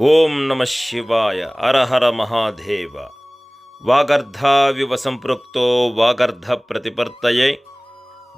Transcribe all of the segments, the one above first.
ಓಂ ನಮಃ ಶಿವಾಯ, ಅರಹರ ಮಹಾದೇವ. ವಾಗರ್ಧಾವಿವ ಸಂಪೃಕ್ತೋ ವಾಗರ್ಧ ಪ್ರತಿಪರ್ತಯೇ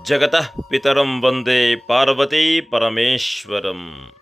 ಜಗತಃ ಪಿತರಂ ವಂದೇ ಪಾರ್ವತೀ ಪರಮೇಶ್ವರಂ.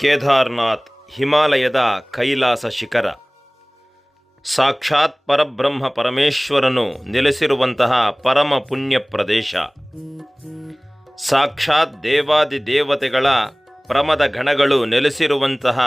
ಕೇದಾರ್ನಾಥ್ ಹಿಮಾಲಯದ ಕೈಲಾಸ ಶಿಖರ. ಸಾಕ್ಷಾತ್ ಪರಬ್ರಹ್ಮ ಪರಮೇಶ್ವರನು ನೆಲೆಸಿರುವಂತಹ ಪರಮ ಪುಣ್ಯ ಪ್ರದೇಶ. ಸಾಕ್ಷಾತ್ ದೇವಾದಿ ದೇವತೆಗಳ ಪ್ರಮದ ಗಣಗಳು ನೆಲೆಸಿರುವಂತಹ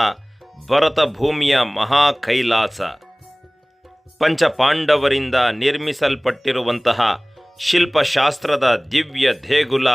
ಭರತ ಭೂಮಿಯ ಮಹಾ ಕೈಲಾಸ ಪಂಚಪಾಂಡವರಿಂದ ನಿರ್ಮಿಸಲ್ಪಟ್ಟಿರುವಂತಹ ಶಿಲ್ಪಶಾಸ್ತ್ರದ ದಿವ್ಯ ದೇಗುಲ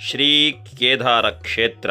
ಶ್ರೀ ಕೇದಾರ ಕ್ಷೇತ್ರ.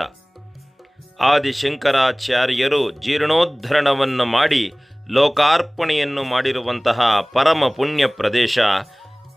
ಆದಿಶಂಕರಾಚಾರ್ಯರು ಜೀರ್ಣೋದ್ಧರಣವನ್ನು ಮಾಡಿ ಲೋಕಾರ್ಪಣೆಯನ್ನು ಮಾಡಿರುವಂತಹ ಪರಮ ಪುಣ್ಯ ಪ್ರದೇಶ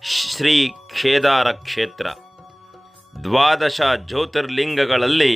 ಶ್ರೀ ಕೇದಾರ ಕ್ಷೇತ್ರ. ದ್ವಾದಶ ಜ್ಯೋತಿರ್ಲಿಂಗಗಳಲ್ಲಿ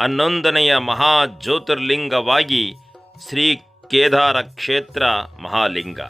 ಹನ್ನೊಂದನೆಯ ಮಹಾಜ್ಯೋತಿರ್ಲಿಂಗವಾಗಿ ಶ್ರೀ ಕೇದಾರ ಕ್ಷೇತ್ರ ಮಹಾಲಿಂಗ.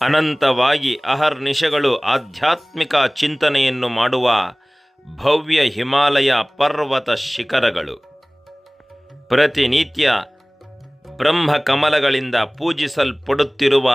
ಅನಂತವಾಗಿ ಅಹರ್ನಿಶಗಳು ಆಧ್ಯಾತ್ಮಿಕ ಚಿಂತನೆಯನ್ನು ಮಾಡುವ ಭವ್ಯ ಹಿಮಾಲಯ ಪರ್ವತ ಶಿಖರಗಳು. ಪ್ರತಿನಿತ್ಯ ಬ್ರಹ್ಮ ಕಮಲಗಳಿಂದ ಪೂಜಿಸಲ್ಪಡುತ್ತಿರುವ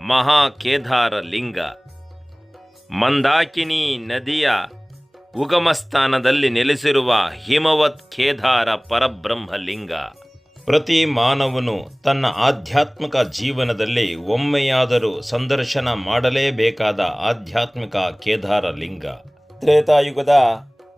ಮಹಾ ಕೇದಾರ ಲಿಂಗ. ಮಂದಾಕಿನಿ ನದಿಯ ಉಗಮ ಸ್ಥಾನದಲ್ಲಿ ನೆಲೆಸಿರುವ ಹಿಮವತ್ ಕೇದಾರ ಪರಬ್ರಹ್ಮಲಿಂಗ. ಪ್ರತಿ ಮಾನವನು ತನ್ನ ಆಧ್ಯಾತ್ಮಿಕ ಜೀವನದಲ್ಲಿ ಒಮ್ಮೆಯಾದರೂ ಸಂದರ್ಶನ ಮಾಡಲೇಬೇಕಾದ ಆಧ್ಯಾತ್ಮಿಕ ಕೇದಾರ ಲಿಂಗ ತ್ರೇತಾಯುಗದ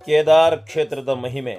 ಕೇದಾರ್ ಕ್ಷೇತ್ರದ ಮಹಿಮೆ.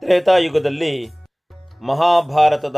ತ್ರೇತಾಯುಗದಲ್ಲಿ ಮಹಾಭಾರತದ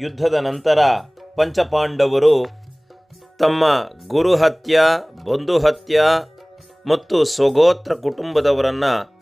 ಯುದ್ಧದ ನಂತರ ಪಂಚಪಾಂಡವರು ತಮ್ಮ ಗುರುಹತ್ಯ ಬಂಧುಹತ್ಯ ಮತ್ತು ಸ್ವಗೋತ್ರ ಕುಟುಂಬದವರನ್ನು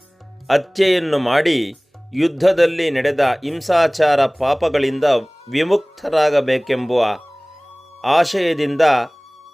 ಹತ್ಯೆಯನ್ನು ಮಾಡಿ ಯುದ್ಧದಲ್ಲಿ ನಡೆದ ಹಿಂಸಾಚಾರ ಪಾಪಗಳಿಂದ ವಿಮುಕ್ತರಾಗಬೇಕೆಂಬುವ ಆಶಯದಿಂದ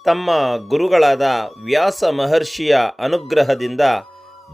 ತಮ್ಮ ಗುರುಗಳಾದ ವ್ಯಾಸ ಮಹರ್ಷಿಯ ಅನುಗ್ರಹದಿಂದ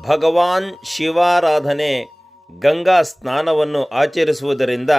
ಭಗವಾನ್ ಶಿವಾರಾಧನೆ ಗಂಗಾ ಸ್ನಾನವನ್ನು ಆಚರಿಸುವುದರಿಂದ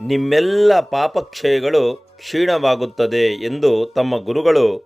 ನಿಮ್ಮೆಲ್ಲ ಪಾಪಕ್ಷಯಗಳು ಕ್ಷೀಣವಾಗುತ್ತದೆ ಎಂದು ತಮ್ಮ ಗುರುಗಳು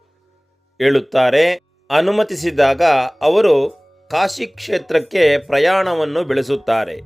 ಹೇಳುತ್ತಾರೆ. ಅನುಮತಿಸಿದಾಗ ಅವರು ಕಾಶಿ ಕ್ಷೇತ್ರಕ್ಕೆ ಪ್ರಯಾಣವನ್ನು ಬೆಳೆಸುತ್ತಾರೆ.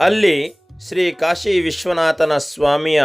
ಅಲ್ಲಿ ಶ್ರೀ ಕಾಶಿ ವಿಶ್ವನಾಥನ ಸ್ವಾಮಿಯ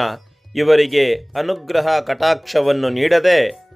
ಇವರಿಗೆ ಅನುಗ್ರಹ ಕಟಾಕ್ಷವನ್ನು ನೀಡದೆ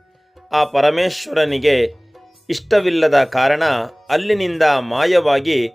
ಆ ಪರಮೇಶ್ವರನಿಗೆ ಇಷ್ಟವಿಲ್ಲದ ಕಾರಣ ಅಲ್ಲಿನಿಂದ ಮಾಯವಾಗಿ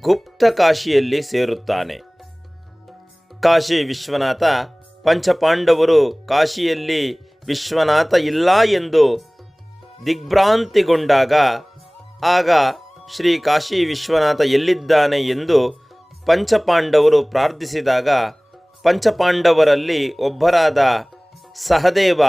ಗುಪ್ತ ಕಾಶಿಯಲ್ಲಿ ಸೇರುತ್ತಾನೆ. ಕಾಶಿ ವಿಶ್ವನಾಥ ಪಂಚಪಾಂಡವರು ಕಾಶಿಯಲ್ಲಿ ವಿಶ್ವನಾಥ ಇಲ್ಲ ಎಂದು ದಿಗ್ಭ್ರಾಂತಿಗೊಂಡಾಗ ಆಗ ಶ್ರೀ ಕಾಶಿ ವಿಶ್ವನಾಥ ಎಲ್ಲಿದ್ದಾನೆ ಎಂದು ಪಂಚಪಾಂಡವರು ಪ್ರಾರ್ಥಿಸಿದಾಗ ಪಂಚಪಾಂಡವರಲ್ಲಿ ಒಬ್ಬರಾದ ಸಹದೇವ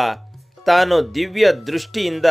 ತಾನು ದಿವ್ಯ ದೃಷ್ಟಿಯಿಂದ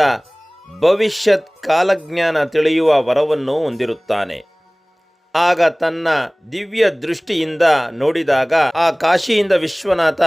ಭವಿಷ್ಯತ್ ಕಾಲಜ್ಞಾನ ತಿಳಿಯುವ ವರವನ್ನು ಹೊಂದಿರುತ್ತಾನೆ. ಆಗ ತನ್ನ ದಿವ್ಯ ದೃಷ್ಟಿಯಿಂದ ನೋಡಿದಾಗ ಆ ಕಾಶಿಯಿಂದ ವಿಶ್ವನಾಥ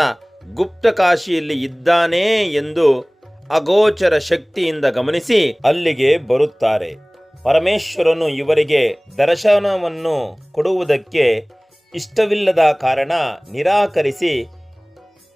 ಗುಪ್ತ ಕಾಶಿಯಲ್ಲಿ ಇದ್ದಾನೆ ಎಂದು ಅಗೋಚರ ಶಕ್ತಿಯಿಂದ ಗಮನಿಸಿ ಅಲ್ಲಿಗೆ ಬರುತ್ತಾರೆ. ಪರಮೇಶ್ವರನು ಇವರಿಗೆ ದರ್ಶನವನ್ನು ಕೊಡುವುದಕ್ಕೆ ಇಷ್ಟವಿಲ್ಲದ ಕಾರಣ ನಿರಾಕರಿಸಿ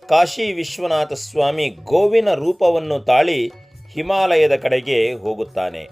ಕಾಶಿ ವಿಶ್ವನಾಥ ಸ್ವಾಮಿ ಗೋವಿನ ರೂಪವನ್ನು ತಾಳಿ ಹಿಮಾಲಯದ ಕಡೆಗೆ ಹೋಗುತ್ತಾನೆ.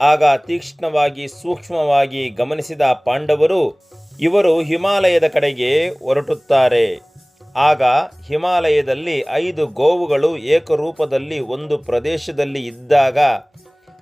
ಆಗ ತೀಕ್ಷ್ಣವಾಗಿ ಸೂಕ್ಷ್ಮವಾಗಿ ಗಮನಿಸಿದ ಪಾಂಡವರು ಇವರು ಹಿಮಾಲಯದ ಕಡೆಗೆ ಹೊರಟುತ್ತಾರೆ. ಆಗ ಹಿಮಾಲಯದಲ್ಲಿ ಐದು ಗೋವುಗಳು ಏಕರೂಪದಲ್ಲಿ ಒಂದು ಪ್ರದೇಶದಲ್ಲಿ ಇದ್ದಾಗ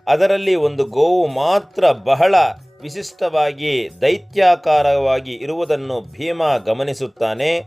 ಅದರಲ್ಲಿ ಒಂದು ಗೋವು ಮಾತ್ರ ಬಹಳ ವಿಶಿಷ್ಟವಾಗಿ ದೈತ್ಯಾಕಾರವಾಗಿ ಇರುವುದನ್ನು ಭೀಮ ಗಮನಿಸುತ್ತಾನೆ.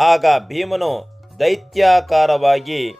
ಆಗ ಭೀಮನು ದೈತ್ಯಾಕಾರವಾಗಿ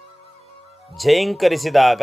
ಜಯಂಕರಿಸಿದಾಗ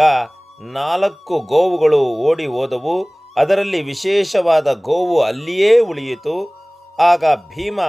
ನಾಲ್ಕು ಗೋವುಗಳು ಓಡಿ ಹೋದವು. ಅದರಲ್ಲಿ ವಿಶೇಷವಾದ ಗೋವು ಅಲ್ಲಿಯೇ ಉಳಿಯಿತು. ಆಗ ಭೀಮ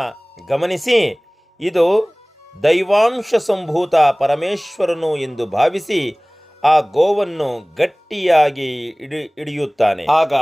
ಗಮನಿಸಿ, ಇದು ದೈವಾಂಶ ಸಂಭೂತ ಪರಮೇಶ್ವರನು ಎಂದು ಭಾವಿಸಿ ಆ ಗೋವನ್ನು ಗಟ್ಟಿಯಾಗಿ ಇಡಿ, ಹಿಡಿಯುತ್ತಾನೆ. ಆಗ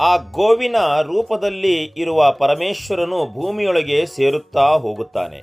ಆ ಗೋವಿನ ರೂಪದಲ್ಲಿ ಇರುವ ಪರಮೇಶ್ವರನು ಭೂಮಿಯೊಳಗೆ ಸೇರುತ್ತಾ ಹೋಗುತ್ತಾನೆ.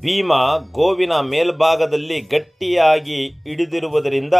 ಭೀಮ ಗೋವಿನ ಮೇಲ್ಭಾಗದಲ್ಲಿ ಗಟ್ಟಿಯಾಗಿ ಹಿಡಿದಿರುವುದರಿಂದ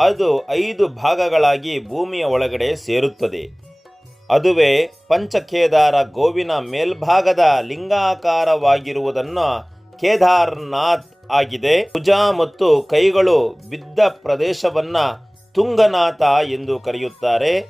ಅದು ಐದು ಭಾಗಗಳಾಗಿ ಭೂಮಿಯ ಒಳಗಡೆ ಸೇರುತ್ತದೆ. ಅದುವೇ ಪಂಚಕೇದಾರ ಗೋವಿನ ಮೇಲ್ಭಾಗದ ಲಿಂಗಾಕಾರವಾಗಿರುವುದನ್ನು ಕೇದಾರ್ನಾಥ್ ಆಗಿದೆ. ಭುಜ ಮತ್ತು ಕೈಗಳು ಬಿದ್ದ ಪ್ರದೇಶವನ್ನ ತುಂಗನಾಥ ಎಂದು ಕರೆಯುತ್ತಾರೆ.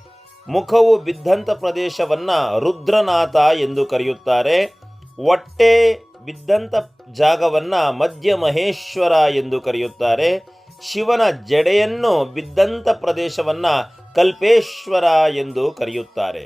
ಮುಖವು ಬಿದ್ದಂಥ ಪ್ರದೇಶವನ್ನ ರುದ್ರನಾಥ ಎಂದು ಕರೆಯುತ್ತಾರೆ. ಹೊಟ್ಟೆ ಬಿದ್ದಂಥ ಜಾಗವನ್ನು ಮಧ್ಯ ಮಹೇಶ್ವರ ಎಂದು ಕರೆಯುತ್ತಾರೆ. ಶಿವನ ಜಡೆಯನ್ನು ಬಿದ್ದಂಥ ಪ್ರದೇಶವನ್ನು ಕಲ್ಪೇಶ್ವರ ಎಂದು ಕರೆಯುತ್ತಾರೆ.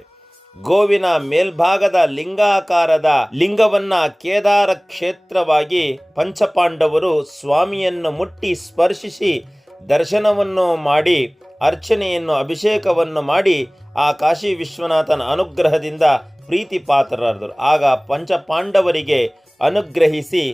ಗೋವಿನ ಮೇಲ್ಭಾಗದ ಲಿಂಗಾಕಾರದ ಲಿಂಗವನ್ನ ಕೇದಾರ ಕ್ಷೇತ್ರವಾಗಿ ಪಂಚಪಾಂಡವರು ಸ್ವಾಮಿಯನ್ನು ಮುಟ್ಟಿ ಸ್ಪರ್ಶಿಸಿ ದರ್ಶನವನ್ನು ಮಾಡಿ, ಅರ್ಚನೆಯನ್ನು, ಅಭಿಷೇಕವನ್ನು ಮಾಡಿ ಆ ಕಾಶಿ ವಿಶ್ವನಾಥನ ಅನುಗ್ರಹದಿಂದ ಪ್ರೀತಿ ಪಾತ್ರರಾದರು ಆಗ ಪಂಚಪಾಂಡವರಿಗೆ ಅನುಗ್ರಹಿಸಿ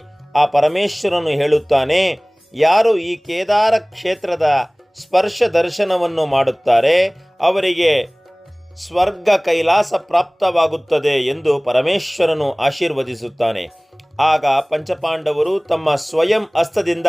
ಆ ಪರಮೇಶ್ವರನು ಹೇಳುತ್ತಾನೆ, ಯಾರು ಈ ಕೇದಾರ ಕ್ಷೇತ್ರದ ಸ್ಪರ್ಶ ದರ್ಶನವನ್ನು ಮಾಡುತ್ತಾರೆ, ಅವರಿಗೆ ಸ್ವರ್ಗ ಕೈಲಾಸ ಪ್ರಾಪ್ತವಾಗುತ್ತದೆ ಎಂದು ಪರಮೇಶ್ವರನು ಆಶೀರ್ವದಿಸುತ್ತಾನೆ. ಆಗ ಪಂಚಪಾಂಡವರು ತಮ್ಮ ಸ್ವಯಂ ಹಸ್ತದಿಂದ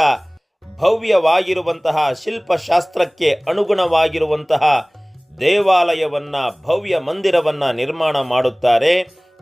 ಭವ್ಯವಾಗಿರುವಂತಹ ಶಿಲ್ಪಶಾಸ್ತ್ರಕ್ಕೆ ಅನುಗುಣವಾಗಿರುವಂತಹ ದೇವಾಲಯವನ್ನ, ಭವ್ಯ ಮಂದಿರವನ್ನು ನಿರ್ಮಾಣ ಮಾಡುತ್ತಾರೆ,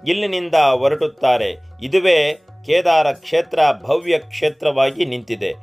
ಇಲ್ಲಿನಿಂದ ಹೊರಟುತ್ತಾರೆ ಇದುವೇ ಕೇದಾರ ಕ್ಷೇತ್ರ ಭವ್ಯ ಕ್ಷೇತ್ರವಾಗಿ ನಿಂತಿದೆ.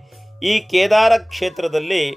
ಈ ಕೇದಾರ ಕ್ಷೇತ್ರದಲ್ಲಿ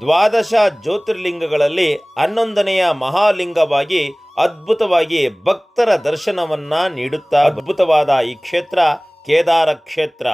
ದ್ವಾದಶ ಜ್ಯೋತಿರ್ಲಿಂಗಗಳಲ್ಲಿ ಹನ್ನೊಂದನೆಯ ಮಹಾಲಿಂಗವಾಗಿ ಅದ್ಭುತವಾಗಿ ಭಕ್ತರ ದರ್ಶನವನ್ನ ನೀಡುತ್ತಾ ಅದ್ಭುತವಾದ ಈ ಕ್ಷೇತ್ರ ಕೇದಾರ ಕ್ಷೇತ್ರ.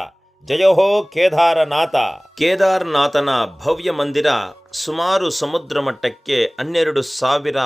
ಜಯಹೋ ಕೇದಾರನಾಥ. ಕೇದಾರನಾಥನ ಭವ್ಯ ಮಂದಿರ ಸುಮಾರು ಸಮುದ್ರ ಮಟ್ಟಕ್ಕೆ ಹನ್ನೆರಡು ಸಾವಿರ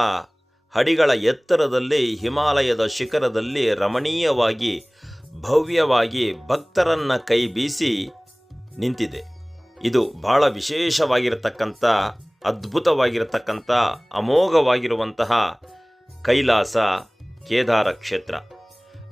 ಅಡಿಗಳ ಎತ್ತರದಲ್ಲಿ ಹಿಮಾಲಯದ ಶಿಖರದಲ್ಲಿ ರಮಣೀಯವಾಗಿ ಭವ್ಯವಾಗಿ ಭಕ್ತರನ್ನ ಕೈ ಬೀಸಿ ನಿಂತಿದೆ. ಇದು ಬಹಳ ವಿಶೇಷವಾಗಿರತಕ್ಕಂಥ, ಅದ್ಭುತವಾಗಿರತಕ್ಕಂಥ, ಅಮೋಘವಾಗಿರುವಂತಹ ಕೈಲಾಸ ಕೇದಾರ ಕ್ಷೇತ್ರ.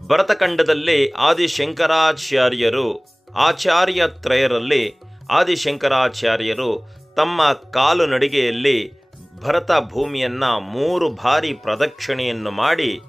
ಭರತಖಂಡದಲ್ಲಿ ಆದಿಶಂಕರಾಚಾರ್ಯರು, ಆಚಾರ್ಯ ತ್ರಯರಲ್ಲಿ ಆದಿಶಂಕರಾಚಾರ್ಯರು ತಮ್ಮ ಕಾಲು ನಡಿಗೆಯಲ್ಲಿ ಭರತ ಭೂಮಿಯನ್ನು ಮೂರು ಬಾರಿ ಪ್ರದಕ್ಷಿಣೆಯನ್ನು ಮಾಡಿ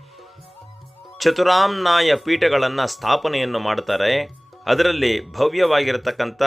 ಚತುರಾಮ್ನಾಯ ಪೀಠಗಳನ್ನು ಸ್ಥಾಪನೆಯನ್ನು ಮಾಡ್ತಾರೆ. ಅದರಲ್ಲಿ ಭವ್ಯವಾಗಿರತಕ್ಕಂಥ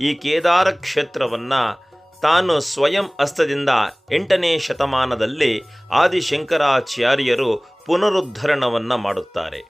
ಈ ಕೇದಾರ ಕ್ಷೇತ್ರವನ್ನು ತಾನು ಸ್ವಯಂ ಹಸ್ತದಿಂದ ಎಂಟನೇ ಶತಮಾನದಲ್ಲಿ ಆದಿಶಂಕರಾಚಾರ್ಯರು ಪುನರುದ್ಧರಣವನ್ನು ಮಾಡುತ್ತಾರೆ.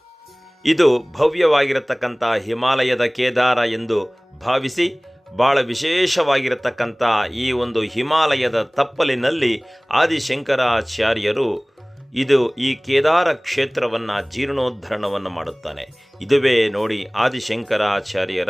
ಇದು ಭವ್ಯವಾಗಿರತಕ್ಕಂಥ ಹಿಮಾಲಯದ ಕೇದಾರ ಎಂದು ಭಾವಿಸಿ ಬಹಳ ವಿಶೇಷವಾಗಿರತಕ್ಕಂಥ ಈ ಒಂದು ಹಿಮಾಲಯದ ತಪ್ಪಲಿನಲ್ಲಿ ಆದಿಶಂಕರಾಚಾರ್ಯರು ಇದು ಈ ಕೇದಾರ ಕ್ಷೇತ್ರವನ್ನು ಜೀರ್ಣೋದ್ಧರಣವನ್ನು ಮಾಡುತ್ತಾನೆ. ಇದುವೇ ನೋಡಿ ಆದಿಶಂಕರಾಚಾರ್ಯರ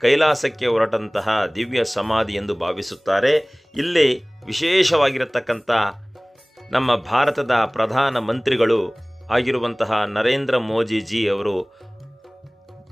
ಕೈಲಾಸಕ್ಕೆ ಹೊರಟಂತಹ ದಿವ್ಯ ಸಮಾಧಿ ಎಂದು ಭಾವಿಸುತ್ತಾರೆ. ಇಲ್ಲಿ ವಿಶೇಷವಾಗಿರತಕ್ಕಂಥ ನಮ್ಮ ಭಾರತದ ಪ್ರಧಾನ ಮಂತ್ರಿಗಳು ಆಗಿರುವಂತಹ ನರೇಂದ್ರ ಮೋದಿಜಿ ಅವರು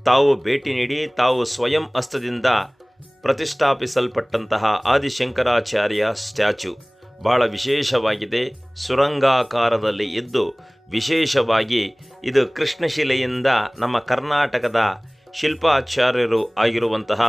ತಾವು ಭೇಟಿ ನೀಡಿ, ತಾವು ಸ್ವಯಂ ಹಸ್ತದಿಂದ ಪ್ರತಿಷ್ಠಾಪಿಸಲ್ಪಟ್ಟಂತಹ ಆದಿಶಂಕರಾಚಾರ್ಯ ಸ್ಟ್ಯಾಚು ಬಹಳ ವಿಶೇಷವಾಗಿದೆ. ಸುರಂಗಾಕಾರದಲ್ಲಿ ಇದ್ದು ವಿಶೇಷವಾಗಿ ಇದು ಕೃಷ್ಣಶಿಲೆಯಿಂದ ನಮ್ಮ ಕರ್ನಾಟಕದ ಶಿಲ್ಪಾಚಾರ್ಯರು ಆಗಿರುವಂತಹ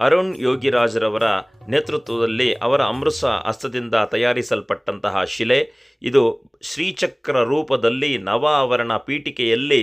ಅರುಣ್ ಯೋಗಿರಾಜರವರ ನೇತೃತ್ವದಲ್ಲಿ ಅವರ ಅಮೃತ ಹಸ್ತದಿಂದ ತಯಾರಿಸಲ್ಪಟ್ಟಂತಹ ಶಿಲೆ. ಇದು ಶ್ರೀಚಕ್ರ ರೂಪದಲ್ಲಿ ನವಾವರಣ ಪೀಠಿಕೆಯಲ್ಲಿ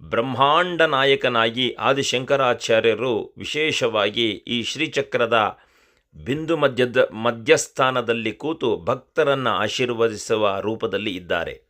ಬ್ರಹ್ಮಾಂಡ ನಾಯಕನಾಗಿ ಆದಿಶಂಕರಾಚಾರ್ಯರು ವಿಶೇಷವಾಗಿ ಈ ಶ್ರೀಚಕ್ರದ ಬಿಂದು ಮಧ್ಯದ ಮಧ್ಯಸ್ಥಾನದಲ್ಲಿ ಕೂತು ಭಕ್ತರನ್ನು ಆಶೀರ್ವದಿಸುವ ರೂಪದಲ್ಲಿ ಇದ್ದಾರೆ.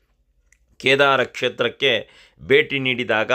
ಕೇದಾರ ಕ್ಷೇತ್ರಕ್ಕೆ ಭೇಟಿ ನೀಡಿದಾಗ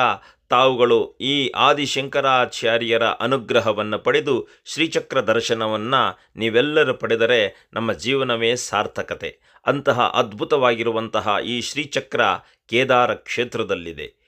ತಾವುಗಳು ಈ ಆದಿಶಂಕರಾಚಾರ್ಯರ ಅನುಗ್ರಹವನ್ನು ಪಡೆದು ಶ್ರೀಚಕ್ರ ದರ್ಶನವನ್ನು ನೀವೆಲ್ಲರೂ ಪಡೆದರೆ ನಮ್ಮ ಜೀವನವೇ ಸಾರ್ಥಕತೆ. ಅಂತಹ ಅದ್ಭುತವಾಗಿರುವಂತಹ ಈ ಶ್ರೀಚಕ್ರ ಕೇದಾರ ಕ್ಷೇತ್ರದಲ್ಲಿದೆ.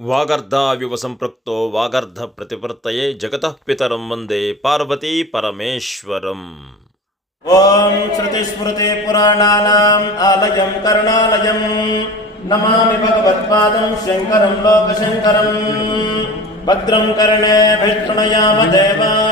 వాగర్ధావివ సంప్రక్తో వాగర్ధ ప్రతిపర్తయే జగత పితరం వందే పార్వతీ పరమేశ్వరం. ఓం శృతిస్మృతి పురాణానాం ఆలయం కరుణాలయం. నమామి భగవత్పాదం శంకరం లోక శంకరం భద్రం కరణే భృష్ణయామ దేవా.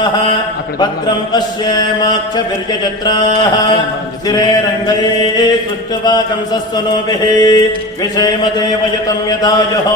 भद्रं पश्येमाक्षभिर्यजत्राः स्थिरे रङ्गैः सुष्ठुवाकं सस्वनोभिः विषेमदेवयतं यदायुः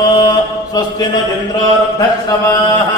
स्वस्ति न इन्द्रोर्धश्रवाः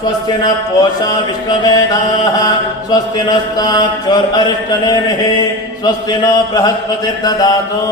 स्वस्ति न पोषा विश्ववेदाः। स्वस्ति नस्ताक्षोर्अरिष्टनेमिः स्वस्ति न बृहस्पतिर्ददातु।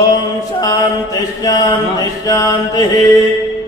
ॐ शान्ति शान्ति।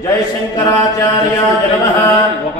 ಜಯ ಶಂಕರಾಚಾರ್ಯಾಯ ನಮಃ.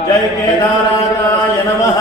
ಜಯ ಕೇದಾರನಾಥಾಯ ನಮಃ.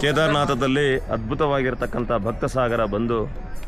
ಕೇದಾರನಾಥದಲ್ಲಿ ಅದ್ಭುತವಾಗಿರತಕ್ಕಂಥ ಭಕ್ತ ಸಾಗರ ಬಂದು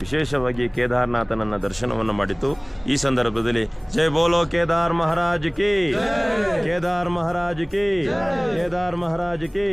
ವಿಶೇಷವಾಗಿ ಕೇದಾರನಾಥನನ್ನ ದರ್ಶನವನ್ನು ಮಾಡಿತು. ಈ ಸಂದರ್ಭದಲ್ಲಿ ಜೈ ಬೋಲೋ ಕೇದಾರ್ ಮಹಾರಾಜ್ ಕಿ. ಕೇದಾರ್ ಮಹಾರಾಜ್ ಕಿ. ಕೇದಾರ್ ಮಹಾರಾಜ್ ಕಿ.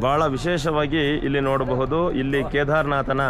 ಬಹಳ ವಿಶೇಷವಾಗಿ ಇಲ್ಲಿ ನೋಡಬಹುದು. ಇಲ್ಲಿ ಕೇದಾರನಾಥನ